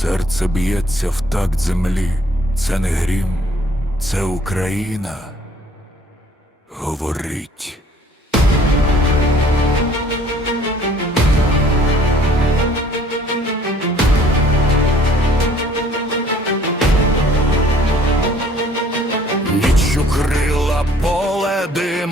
серце б'ється в такт землі. Це не грім, це Україна. Говорить.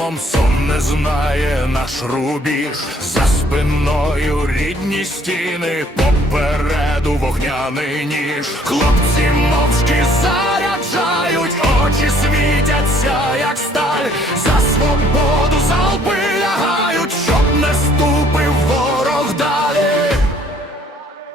Димом, сон не знає наш рубіж. За спиною рідні стіни, попереду вогняний ніж. Хлопці мовчки заряджають, очі світяться, як сталь. За свободу залпи лягають, щоб не ступив ворог далі.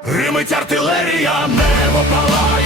Гримить артилерія, небо палає.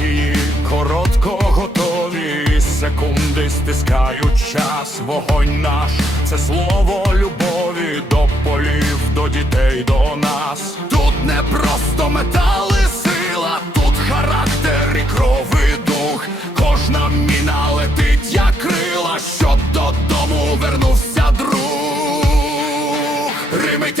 Коротко готові, секунди стискають час, вогонь наш, це слово любові до полів, до дітей, до нас. Тут не просто метали сила, тут характер і кров і дух. Кожна міна летить, як крила, щоб додому вернувся друг. Римить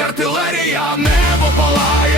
артилерія, небо палає.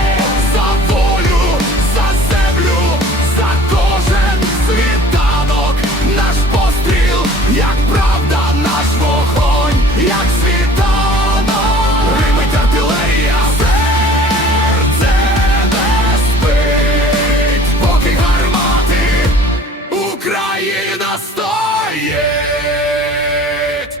Стоїть.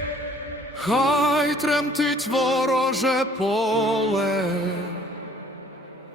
Хай тремтить вороже поле,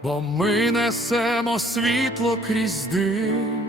бо ми несемо світло крізь дим.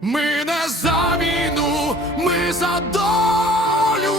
Ми не за війну, ми за долю,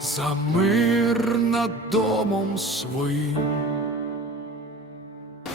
за мир над домом своїм.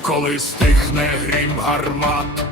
Коли стихне грім гармат,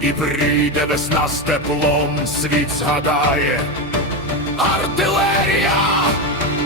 і прийде весна з теплом, світ згадає артилерія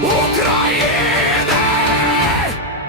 України,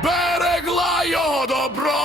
берегла його добро.